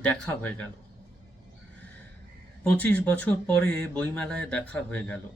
দেখা হয়ে গেল। পঁচিশ বছর পরে বইমেলায় দেখা হয়ে গেল।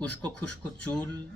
উস্কো খুস্কো চুল,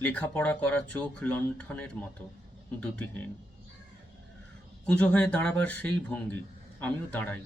লেখাপড়া করা চোখ লণ্ঠনের মতো দুটিহীন কুঁজো হয়ে দাঁড়াবার সেই ভঙ্গি, আমিও দাঁড়াই।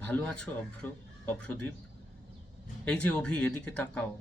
ভালো আছো অভ্র, অভ্রদীপ? এই যে অভি, এদিকে তাকাও।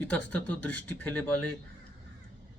ইতস্তত দৃষ্টি ফেলে বলে,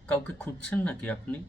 কাউকে খুঁজছেন নাকি আপনি?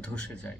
ধসে যাই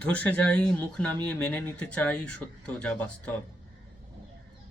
ধসে যাই, মুখ নামিয়ে মেনে নিতে চাই, সত্য যা বাস্তব।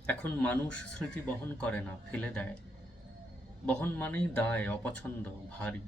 এখন মানুষ স্মৃতি বহন করে না, ফেলে দেয়। বহন মানেই দায়, অপছন্দ, ভারী।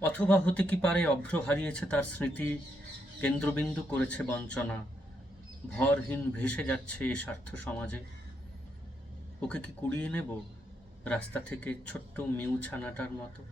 অথবা হতে কি পারে, অভ্র হারিয়েছে তার স্মৃতি, কেন্দ্রবিন্দু করেছে বঞ্চনা। ভরহীন ভেসে যাচ্ছে এ স্বার্থ সমাজে। ওকে কি কুড়িয়ে নেব, রাস্তা থেকে ছোট্ট মিউ ছানাটার মতো?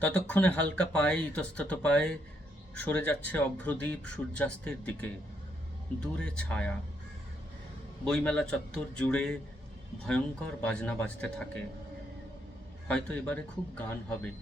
ততক্ষণে হালকা পায়ে ইতস্তত পায়ে সরে যাচ্ছে অভ্রদ্বীপ সূর্যাস্তের দিকে। দূরে ছায়া। বইমেলা চত্বর জুড়ে ভয়ঙ্কর বাজনা বাজতে থাকে। হয়তো এবারে খুব গান হবে,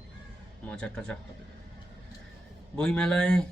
মজা টজা হবে। বইমেলায়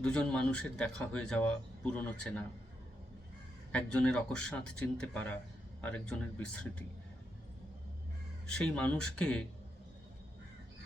দুজন মানুষের দেখা হয়ে যাওয়া পুরনো চেনা। একজনের অকস্মাৎ চিনতে পারা, আরেকজনের বিস্মৃতি। সেই মানুষকে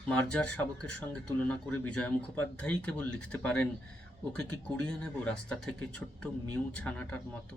মার্জার শাবকের সঙ্গে তুলনা করে বিজয়া মুখোপাধ্যায়ই কেবল লিখতে পারেন, ওকে কি কুড়িয়ে নেব রাস্তা থেকে ছোট্ট মিউ ছানাটার মতো?